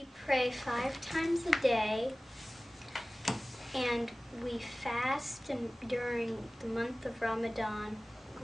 We pray five times a day, and we fast and during the month of Ramadan.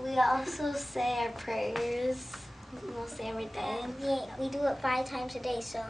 We also say our prayers mostly every day. We, we do it five times a day, so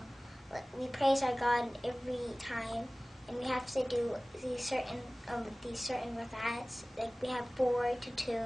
we praise our God every time, and we have to do these certain um, these certain rakats. Like we have four to two,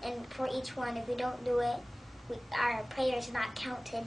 and for each one, if we don't do it, we, our prayer is not counted,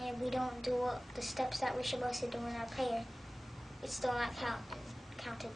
and we don't do the steps that we're supposed to do in our prayer, it's still not count, counted,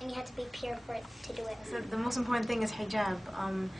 and you have to be pure for it to do it. So the most important thing is hijab. Um,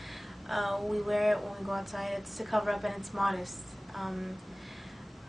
uh, we wear it when we go outside. It's to cover up and it's modest. Um,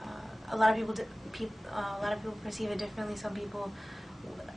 uh, a lot of people, peop- uh, a lot of people perceive it differently. Some people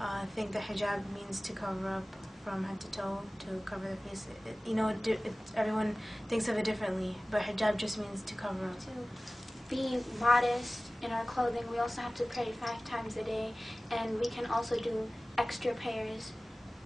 uh, think that hijab means to cover up from head to toe, to cover the face. It- you know, it, it, everyone thinks of it differently. But hijab just means to cover up. Be modest in our clothing. We also have to pray five times a day, and we can also do extra prayers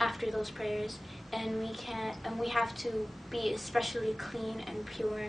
after those prayers. And we can, and we have to be especially clean and pure,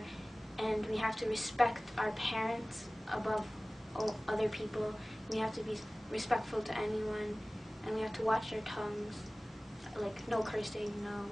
and we have to respect our parents above all other people. We have to be respectful to anyone, and we have to watch our tongues, like no cursing, no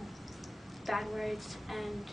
bad words, and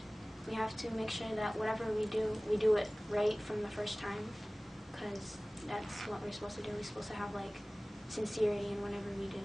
we have to make sure that whatever we do, we do it right from the first time, because that's what we're supposed to do. We're supposed to have like sincerity in whatever we do,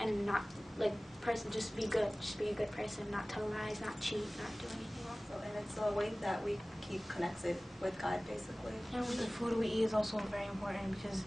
and not like person just be good, just be a good person, not tell lies, not cheat, not do anything wrong. So, and it's a way that we keep connected with God, basically. And The food we eat is also very important because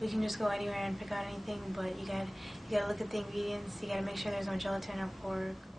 we can just go anywhere and pick out anything, but you got you got to look at the ingredients. You got to make sure there's no gelatin or pork or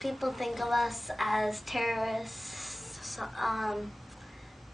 People think of us as terrorists. Um,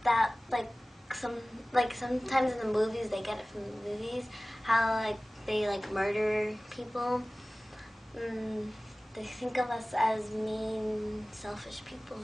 that like some like sometimes in the movies they get it from the movies how like they like murder people. Mm, they think of us as mean, selfish people.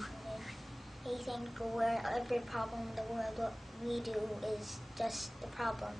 They think where every problem in the world, what we do is just the problem.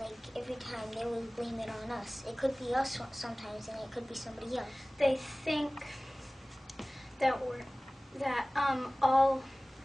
Like every time they will blame it on us. It could be us sometimes, and it could be somebody else. They think that we're that um, all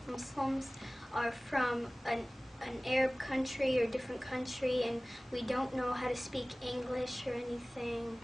Muslims are from an an Arab country or different country, and we don't know how to speak English or anything,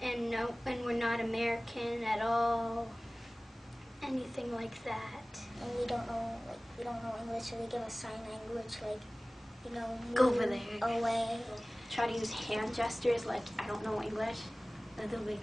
and no, and we're not American at all, anything like that. And we don't know, like we don't know English, so they give us sign language, like you know, Go over there. away. try to use hand gestures like I don't know English. And they'll be like,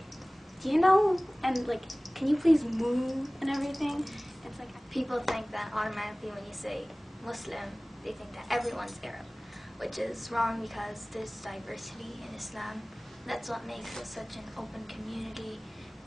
do you know? And like, can you please move and everything? It's like people think that automatically when you say Muslim, they think that everyone's Arab, which is wrong because there's diversity in Islam. That's what makes us such an open community,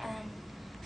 and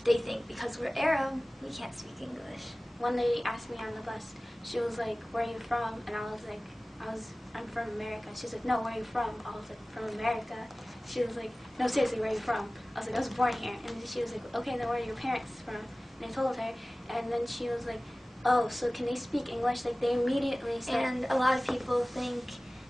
they think because we're Arab, we can't speak English. one lady asked me on the bus. She was like, "Where are you from?" And I was like, "I was, I'm from America." She's like, "No, where are you from?" I was like, "From America." She was like, "No, seriously, where are you from?" I was like, "I was born here." And she was like, "Okay, then where are your parents from?" And I told her, and then she was like, "Oh, so can they speak English?" Like they immediately started. And a lot of people think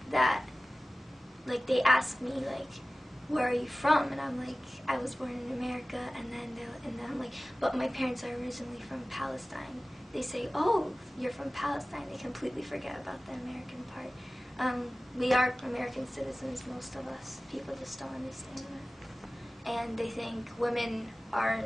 that, like, they ask me, like, where are you from? And I'm like, I was born in America. And then and then I'm like, but my parents are originally from Palestine. They say, oh, you're from Palestine. They completely forget about the American part. Um, we are American citizens, most of us. People just don't understand that. And they think women are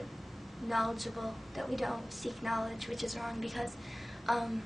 knowledgeable, that we don't seek knowledge, which is wrong because um,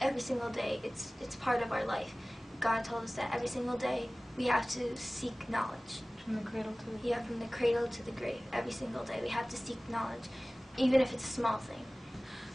every single day it's it's part of our life. God told us that every single day we have to seek knowledge. from the cradle to the Yeah, from the cradle to the grave, every single day we have to seek knowledge, even if it's a small thing.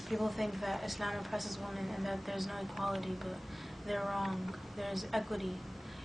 People think that Islam oppresses women and that there's no equality, but they're wrong. There's equity.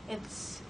It's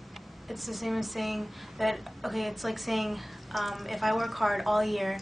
it's the same as saying that okay, it's like saying um, if I work hard all year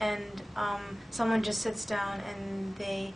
and um, someone just sits down and they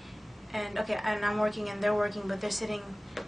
and okay, and I'm working and they're working, but they're sitting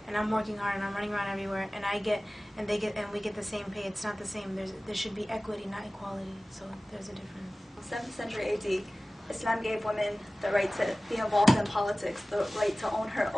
and I'm working hard and I'm running around everywhere and I get and they get and we get the same pay. It's not the same. There's there should be equity, not equality. So there's a difference. 7th century AD, Islam gave women the right to be involved in politics, the right to own her,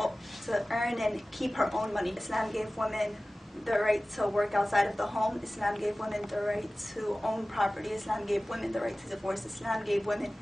to earn and keep her own money. Islam gave women the right to work outside of the home. Islam gave women the right to own property. Islam gave women the right to divorce. Islam gave women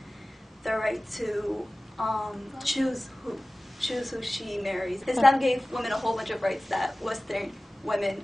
the right to um, choose who choose who she marries. Islam gave women a whole bunch of rights that Western women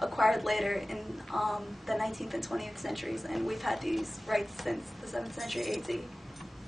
acquired later in um, the 19th and 20th centuries, and we've had these rights since the 7th century AD,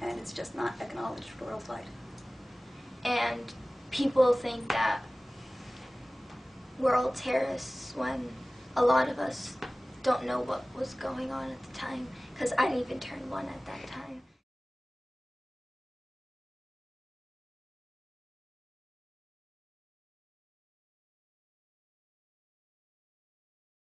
and it's just not acknowledged worldwide. and people think that we're all terrorists when a lot of us don't know what was going on at the time because I didn't even turn one at that time.